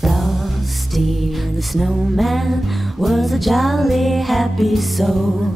Frosty the snowman was a jolly happy soul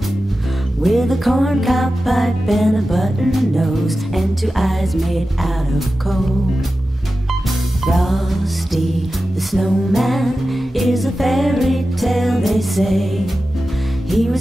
with a corncob pipe and a button nose and two eyes made out of coal. Frosty the snowman is a fairy tale, they say.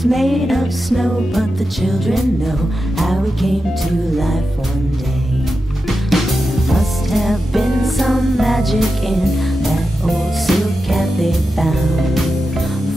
Made of snow, but the children know how he came to life one day. There must have been some magic in that old silk hat they found.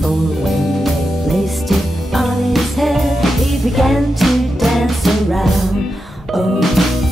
For when they placed it on his head, he began to dance around. Oh,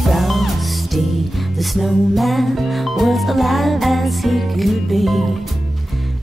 Frosty the snowman was alive as he could be.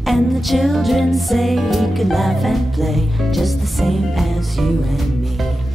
And the children say he could laugh and play just the same as you and me.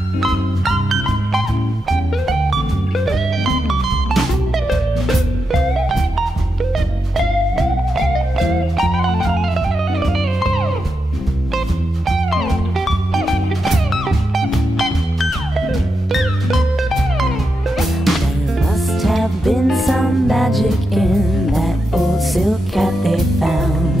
Silk hat they found.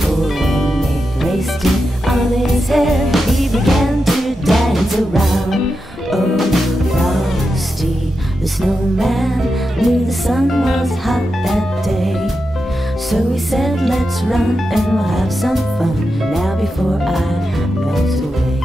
For when they placed it on his head, he began to dance around. Oh, Frosty, the snowman, knew the sun was hot that day. So he said, Let's run and we'll have some fun now before I melt away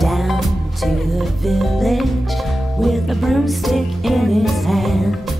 down to the village with a broomstick in his hand.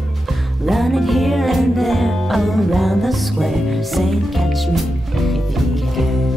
square saying, Catch me if you can.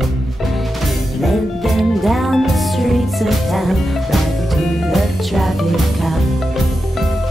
He led them down the streets of town, right to the traffic cop.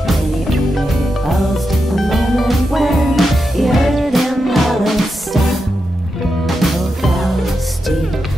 Then he only paused a moment when he heard him holler, Stop!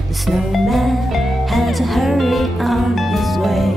The snowman had to hurry on his way.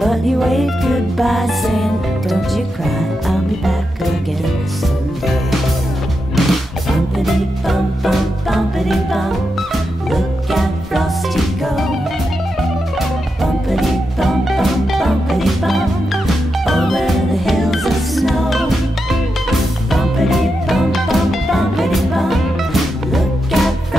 But he waved goodbye, saying, Don't you cry, I'll be back again.